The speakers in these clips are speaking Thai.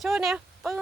โชว์เนี่ยปื๊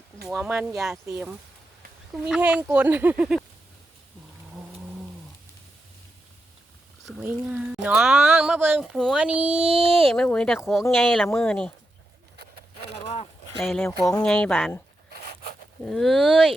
ดหัวมันยาเสียมกูมีแห้งกลนโอ้สวยงามน้องมาเบิ่งผัวนี่ไม่หวยแต่ของไงละมือนี่ได้แล้วของไงบานเอ้ย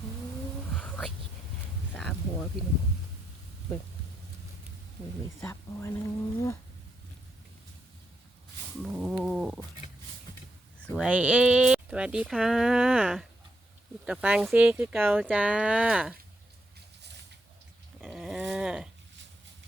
โอ้ยสามหัวพี่น้องเบิ่ง มีสับหัวหนึ่งโบสวยเอ๊สวัสดีค่ะตะฟังซีคือเก่าจ้าอ่า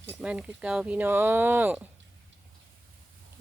ขุดมันคือเก่าพี่น้อง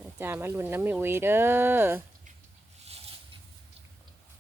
อาจารย์มาหลุนน้ำม่อุ้ยเด้อ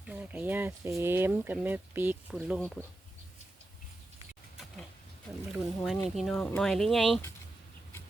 มากับย่าเสมกับแม่ปีกปุ่นลงปุ่นมาลุนหัวนี่พี่น้องหน่อยหรือไง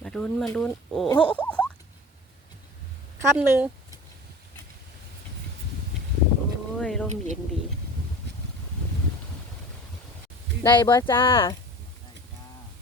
มาลุนมาลุนโอ้โหคำหนึ่งโอ้ยร่มเย็นดี ได้บ่จ้า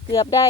เกือบได้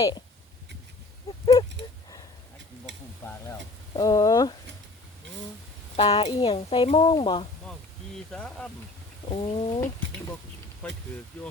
กินบ่คุ้มปากแล้วเออปลาอีหยังใส่โม่งบ่มองจีซ้โอ้ยำนี่บ่ค่อยถือกอยู่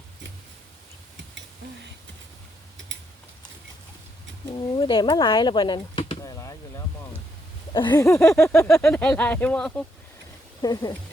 โอ้ยได้มาหลายแล้วบ่นั่นได้หลายอยู่แล้วมองได้หลายมอง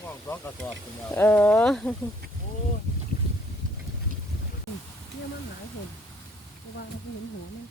มองสองกระสอบคนเดียวเออโอ้ยเนี่ยมันหลายคนเพราะว่าเราเห็นหัวมัน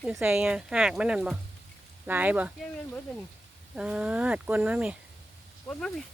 อยู่ใส่ไงหากมันนั่นบ่หลายบ่เจ้าเวียนเบิดเลยนี่เออดกวนมาแม่กดมาพี่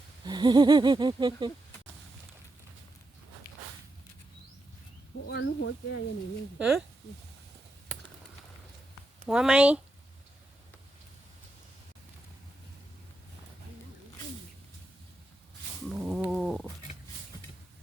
หัวอ่อนหัวแก่อยังนี้ยังฮะหัวไหมบู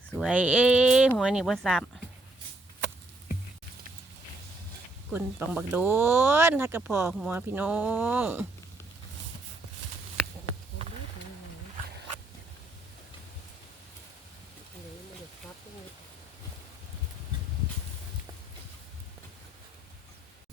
สวยเอ้หัวนี่บ่สับกุนต้องบักโดนถ้ากระพอหัวพี่น้อง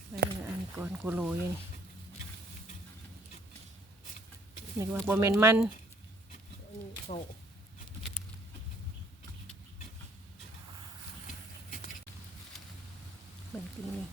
ไม่ เป็นอันก่อนโคโลอยังนึกว่าโบเมนมันอันนี้เหมือนกินนี่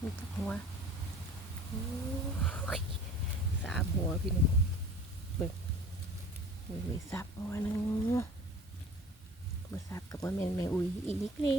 นี่กับหัวสามหัวพี่น้องเบิ่งมีซับหัวนึงมาซับกับว่าแม่นแม่อุ้ยอีกแล้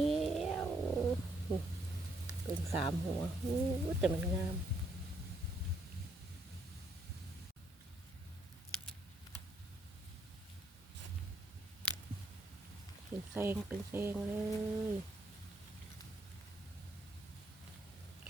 วนี่ เป็นสามหัวโอ้แต่มันงามเป็นเซงเป็นเซงเลย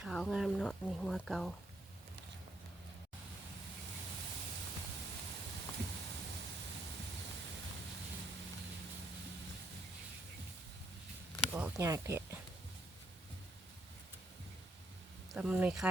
ขาวงามเนาะนี่หัวเก่าออกยากเถอะ ตำในใคร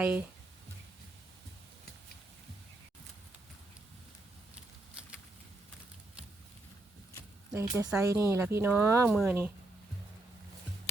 เลยจะใส่นี่ละพี่น้องมือนี่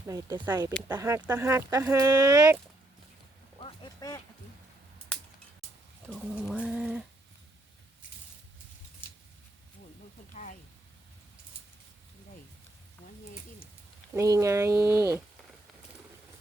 เลยจะใส่เป็นตะหักตะหักตะหักว่าเอเป๊ะตรงมาโอ้ยมันคนไทยมันได้หัวเงี้ยดิ้นนี่ไง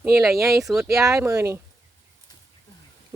นี่แหละใหญ่สุดย้ายมือนี่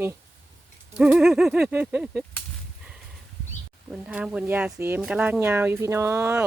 นี่ บนทางบนยาเสีมกระล่างยาวอยู่พี่น้อง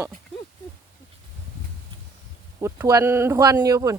ขุดทวนทวนอยู่พุ่น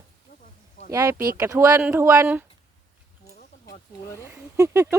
ยายปีกกระทวนทวน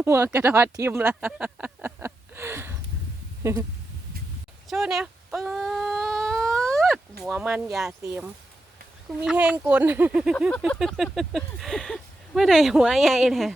หัวกระดอดทิมละโชว์เนี่ยปื๊ดหัวมันยาเสียมกูมีแห้งกลนไม่ได้หัวใหญ่แท้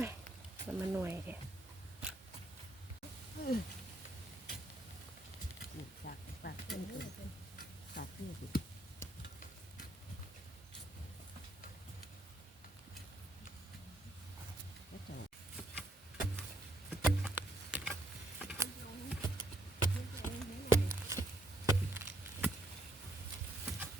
ยมันหน่วยเด็ดจากปากเป็นปากที่ดิ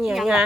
เนี่ยไง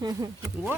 ไงหัว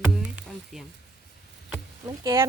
เฮ้ยฟังเสียง มันแกน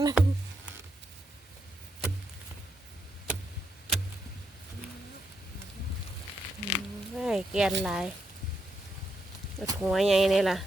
เฮ้ยแกนหลายแล้วหัวใหญ่นี่ล่ะ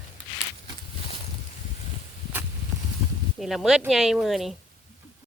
นี่ละเมืดใหญ่มือนี่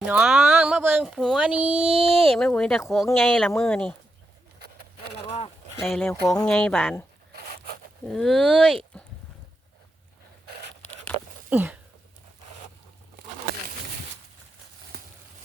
น้องมาเบิ่งหัวนี่ไม่หวยแต่ของใหญ่ละมือนี่ได้แล้วของใหญ่บานเอ้ย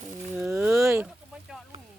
เอ้ย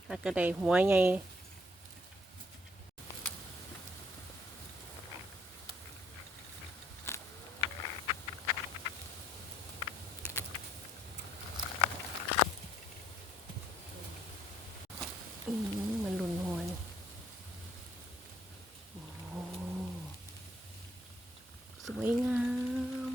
ถ้าก็ได้หัวใหญ่อืมมันหลุนหัวนี่โอ้ สวยงาม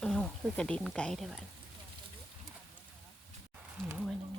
โอ้คือกระดินไก่ได้บ้านหัวหนึง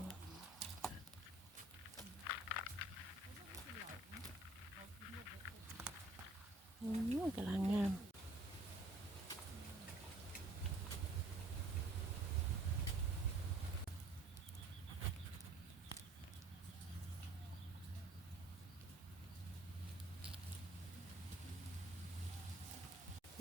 อืมกำลังงาม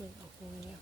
เบิ่งเอาหัวเนี่ย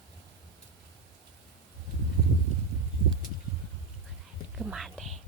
ก็มานแดง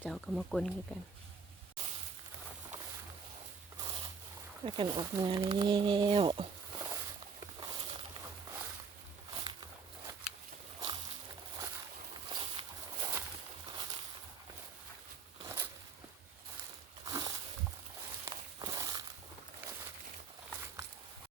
เจ้าก็มากลนคือกันแล้วกันออกมาแล้ว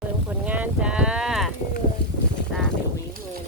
เบิ่งผลงานจ้าตาไม่หวีเงิน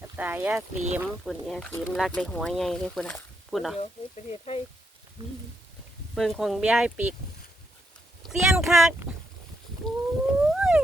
กับตายาสีมปุ่นยาสีมรักได้หัวใหญ่เลยคุณอะพูดเนาะประเทศไทยเบิ่งของยายปีกเสียนคักอุ้ย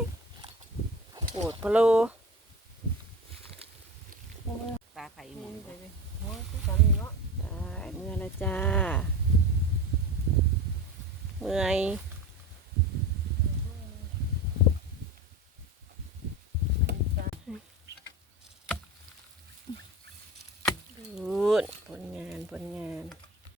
โหดพะโลตาไข่หมุนตายเมื่อละจ้า เมื่อย